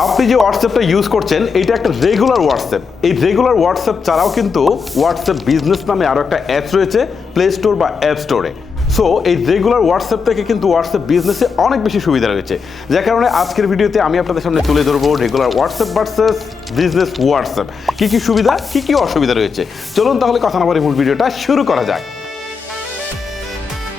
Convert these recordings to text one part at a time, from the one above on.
আপনি যে হোয়াটসঅ্যাপটা ইউজ করছেন এটা একটা রেগুলার হোয়াটসঅ্যাপ এই রেগুলার হোয়াটসঅ্যাপ ছাড়াও কিন্তু হোয়াটসঅ্যাপ বিজনেস নামে আরও একটা অ্যাপস রয়েছে প্লে স্টোর বা অ্যাপ স্টোরে সো এই রেগুলার হোয়াটসঅ্যাপ থেকে কিন্তু হোয়াটসঅ্যাপ বিজনেসে অনেক বেশি সুবিধা রয়েছে। যার কারণে আজকের ভিডিওতে আমি আপনাদের সামনে তুলে ধরবো regular WhatsApp versus business WhatsApp কী কী সুবিধা, কী কী অসুবিধা রয়েছে? চলুন তাহলে কথা না বলে মূল ভিডিওটা শুরু করা যাক।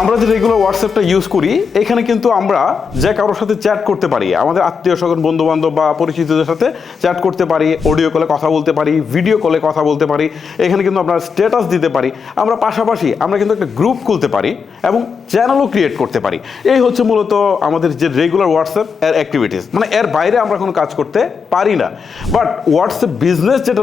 আমরা যে রেগুলার হোয়াটসঅ্যাপটা ইউজ করি, এখানে কিন্তু আমরা যে কারোর সাথে চ্যাট করতে পারি, আমাদের আত্মীয় স্বজন বন্ধু বান্ধব বা পরিচিতদের সাথে চ্যাট করতে পারি অডিও কলে কথা বলতে পারি ভিডিও কলে কথা বলতে পারি, এখানে কিন্তু আমরা স্ট্যাটাস দিতে পারি। আমরা পাশাপাশি আমরা কিন্তু একটা গ্রুপ খুলতে পারি এবং চ্যানেলও ক্রিয়েট করতে পারি। এই হচ্ছে মূলত আমাদের যে রেগুলার হোয়াটসঅ্যাপ এর অ্যাক্টিভিটিস মানে এর বাইরে আমরা কোনো কাজ করতে পারি না। বাট হোয়াটসঅ্যাপ বিজনেস যেটা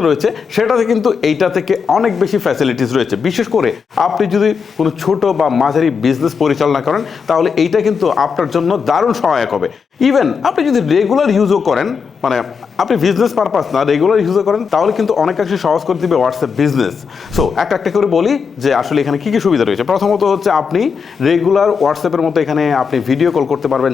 রয়েছে, সেটাতে কিন্তু এইটা থেকে অনেক বেশি ফ্যাসিলিটিস রয়েছে। বিশেষ করে আপনি যদি কোনো ছোট বা মাঝারি বিজনেস পরিচালনা করেন তাহলে এইটা কিন্তু আপনার জন্য দারুণ সহায়ক হবে। ইভেন আপনি যদি রেগুলার ইউজও করেন মানে আপনি বিজনেস পারপাস না রেগুলার ইউজও করেন, তাহলে কিন্তু অনেকাংশে সহজ করে দিবে হোয়াটসঅ্যাপ বিজনেস সো একটা একটা করে বলি যে আসলে এখানে কী কী সুবিধা রয়েছে। প্রথমত হচ্ছে আপনি রেগুলার হোয়াটসঅ্যাপের মতো এখানে আপনি ভিডিও কল করতে পারবেন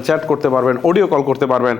চ্যাট করতে পারবেন অডিও কল করতে পারবেন।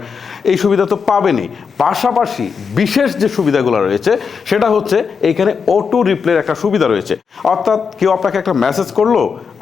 এই সুবিধা তো পাবেনই। পাশাপাশি বিশেষ যে সুবিধাগুলো রয়েছে, সেটা হচ্ছে এইখানে অটো রিপ্লের একটা সুবিধা রয়েছে। অর্থাৎ কেউ আপনাকে একটা মেসেজ করল,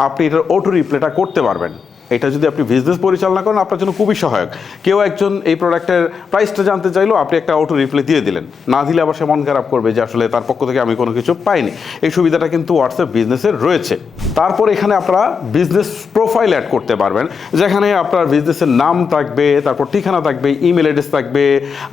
আপনি এটার অটো রিপ্লেটা করতে পারবেন। এটা যদি আপনি বিজনেস পরিচালনা করেন, আপনার জন্য খুবই সহায়ক। কেউ একজন এই প্রোডাক্টের প্রাইসটা জানতে চাইলো, আপনি একটা অটো রিপ্লে দিয়ে দিলেন। না দিলে আবার সে মন খারাপ করবে যে আসলে তার পক্ষ থেকে আমি কোনো কিছু পাইনি। এই সুবিধাটা কিন্তু হোয়াটসঅ্যাপ বিজনেসের রয়েছে। তারপর এখানে আপনারা বিজনেস প্রোফাইল অ্যাড করতে পারবেন। যেখানে আপনার বিজনেসের নাম থাকবে, তারপর ঠিকানা থাকবে ইমেল অ্যাড্রেস থাকবে,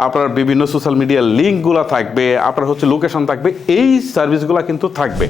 আপনার বিভিন্ন সোশ্যাল মিডিয়ার লিঙ্কগুলো থাকবে, আপনার হচ্ছে লোকেশন থাকবে, এই সার্ভিসগুলো কিন্তু থাকবে।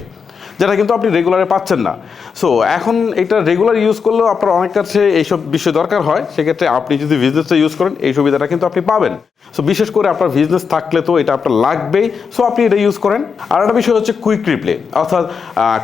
যেটা কিন্তু আপনি রেগুলারে পাচ্ছেন না। সো এখন এটা রেগুলার ইউজ করলেও আপনার অনেক কাছে এইসব বিষয় দরকার হয়। সেক্ষেত্রে আপনি যদি বিজনেসটা ইউজ করেন, এই সুবিধাটা কিন্তু আপনি পাবেন। সো বিশেষ করে আপনার বিজনেস থাকলে তো এটা আপনার লাগবেই। সো আপনি এটা ইউজ করেন। আর একটা বিষয় হচ্ছে কুইক রিপ্লে অর্থাৎ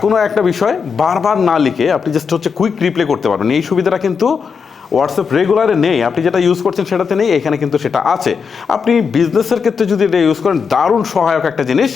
কোনো একটা বিষয় বারবার না লিখে আপনি জাস্ট হচ্ছে কুইক রিপ্লে করতে পারবেন। এই সুবিধাটা কিন্তু হোয়াটসঅ্যাপ রেগুলারে নেই, আপনি যেটা ইউজ করছেন সেটাতে নেই, এখানে কিন্তু সেটা আছে। আপনি বিজনেসের ক্ষেত্রে যদি এটা ইউজ করেন, দারুণ সহায়ক একটা জিনিস,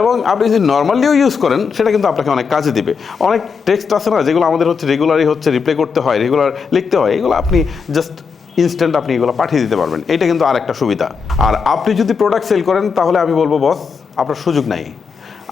এবং আপনি যদি নর্মালিও ইউজ করেন, সেটা কিন্তু আপনাকে অনেক কাজে দিবে। অনেক টেক্সট আছে না, যেগুলো আমাদের হচ্ছে রেগুলারই হচ্ছে রিপ্লে করতে হয় রেগুলার লিখতে হয়, এগুলো আপনি জাস্ট ইনস্ট্যান্ট আপনি এগুলো পাঠিয়ে দিতে পারবেন। এটা কিন্তু আরেকটা সুবিধা। আর আপনি যদি প্রোডাক্ট সেল করেন, তাহলে আমি বলব, বস, আপনার সুযোগ নাই।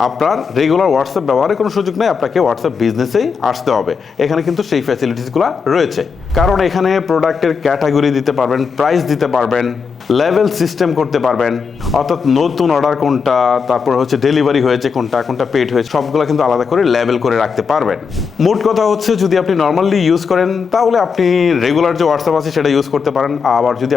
আপনার রেগুলার হোয়াটসঅ্যাপ ব্যবহারের কোনো সুযোগ নেই, আপনাকে হোয়াটসঅ্যাপ বিজনেসেই আসতে হবে। এখানে কিন্তু সেই ফ্যাসিলিটিসগুলো রয়েছে। কারণ এখানে প্রোডাক্টের ক্যাটাগরি দিতে পারবেন প্রাইস দিতে পারবেন। লেভেল সিস্টেম করতে পারবেন। অর্থাৎ নতুন অর্ডার কোনটা, তারপর হচ্ছে ডেলিভারি হয়েছে কোনটা কোনটা পেড হয়েছে, সবগুলো কিন্তু আলাদা করে লেভেল করে রাখতে পারবেন। মোট কথা হচ্ছে যদি আপনি নর্মালি ইউজ করেন, তাহলে আপনি রেগুলার যে হোয়াটসঅ্যাপ আছে সেটা ইউজ করতে পারেন। আবার যদি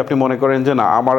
আপনি মনে করেন যে না, আমার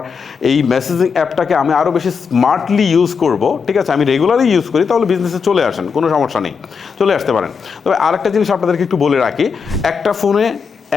এই মেসেজিং অ্যাপটাকে আমি আরও বেশি স্মার্টলি ইউজ করব, ঠিক আছে, আমি রেগুলারই ইউজ করি, তাহলে বিজনেসে চলে আসেন, কোনো সমস্যা নেই, চলে আসতে পারেন। তবে আরেকটা জিনিস আপনাদেরকে একটু বলে রাখি, একটা ফোনে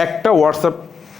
একটা হোয়াটসঅ্যাপ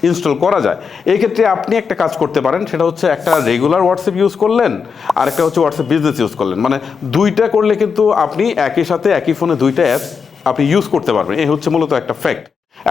ইনস্টল করা যায়। এই ক্ষেত্রে আপনি একটা কাজ করতে পারেন, সেটা হচ্ছে একটা রেগুলার হোয়াটসঅ্যাপ ইউজ করলেন, আর একটা হচ্ছে হোয়াটসঅ্যাপ বিজনেস ইউজ করলেন। মানে দুইটা করলে কিন্তু আপনি একই সাথে একই ফোনে দুইটা অ্যাপ আপনি ইউজ করতে পারবেন। এই হচ্ছে মূলত একটা ফ্যাক্ট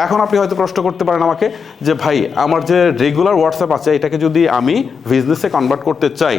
এখন আপনি হয়তো প্রশ্ন করতে পারেন আমাকে যে, ভাই, আমার যে রেগুলার হোয়াটসঅ্যাপ আছে, এটাকে যদি আমি বিজনেসে কনভার্ট করতে চাই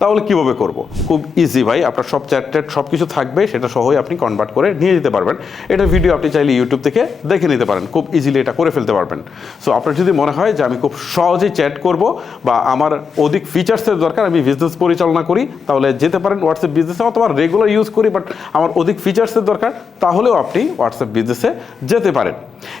তাহলে কীভাবে করব? খুব ইজি ভাই, আপনার সব চ্যাট সব কিছু থাকবে, সেটা সহই আপনি কনভার্ট করে নিয়ে যেতে পারবেন। এটা ভিডিও আপনি চাইলে ইউটিউব থেকে দেখে নিতে পারেন, খুব ইজিলি এটা করে ফেলতে পারবেন। সো আপনার যদি মনে হয় যে আমি খুব সহজেই চ্যাট করব বা আমার অধিক ফিচার্সের দরকার, আমি বিজনেস পরিচালনা করি, তাহলে যেতে পারেন হোয়াটসঅ্যাপ বিজনেসে অথবা রেগুলার ইউজ করি বাট আমার অধিক ফিচার্সের দরকার, তাহলেও আপনি হোয়াটসঅ্যাপ বিজনেসে যেতে পারেন।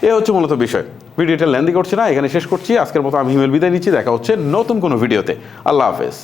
এ হচ্ছে মূলত বিষয়। ভিডিওটা লেন্দি করছি না, এখানে শেষ করছি। আজকের মতো আমি হিমেল বিদায় নিচ্ছি, দেখা হচ্ছে নতুন কোনো ভিডিওতে আল্লাহ হাফেজ।